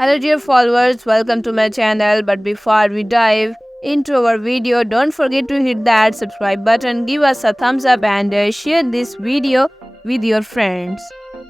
Hello dear followers, welcome to my channel. But before we dive into our video, don't forget to hit that subscribe button, give us a thumbs up and uh, share this video with your friends.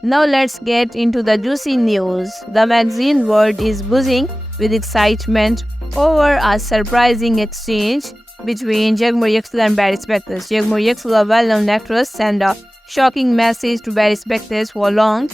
Now let's get into the juicy news. The magazine world is buzzing with excitement over a surprising exchange between Jagmoor Yaxul and Barry Spectors. Jagmoor Yaxul, a well-known actress, sent a shocking message to Barry who along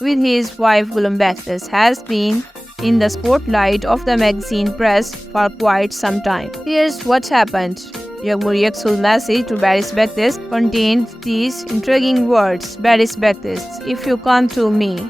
with his wife Gulum Baxter has been in the spotlight of the magazine press for quite some time. Here's what happened. Jagmoor Yaxul's message to Barry Spectors contained these intriguing words. Barry Spectors, if you come to me,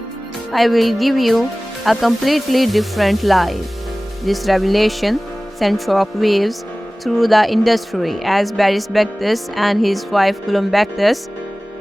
I will give you a completely different life. This revelation sent shock waves through the industry as Barry Spectors and his wife Gulum Baxter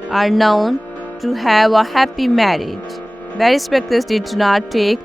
are known to have a happy marriage. Barry Spectors did not take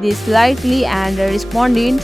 this lightly and responded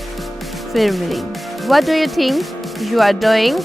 firmly. What do you think you are doing?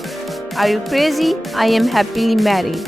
Are you crazy? I am happily married.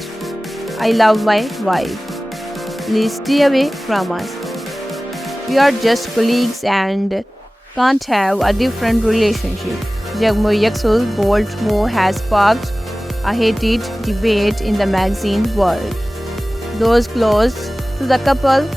I love my wife. Please stay away from us. We are just colleagues and can't have a different relationship. Jagmoor Yaxul bold move has sparked a heated debate in the magazine world. Those close to the couple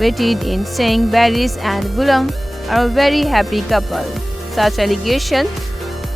in saying Barry's and Gulum are a very happy couple. Such allegation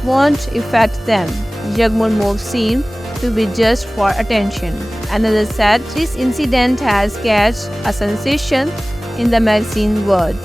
won't affect them. Jagmoor move seemed to be just for attention. Another said this incident has catched a sensation in the magazine world.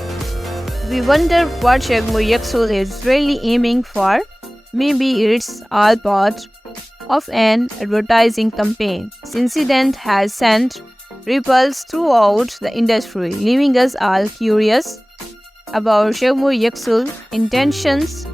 We wonder what Jagmoor Yaxul is really aiming for. Maybe it's all part of an advertising campaign. This incident has sent ripples throughout the industry, leaving us all curious about Jagmoor Yaxul's intentions,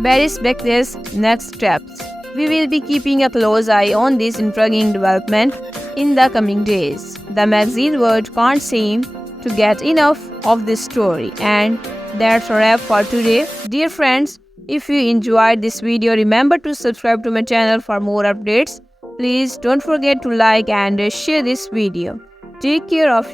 Barry Spector's next steps. We will be keeping a close eye on this intriguing development in the coming days. The magazine world can't seem to get enough of this story and that's a wrap for today. Dear friends, if you enjoyed this video, remember to subscribe to my channel for more updates. Please don't forget to like and share this video. Take care of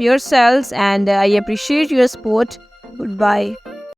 yourselves and uh, I appreciate your support. Goodbye.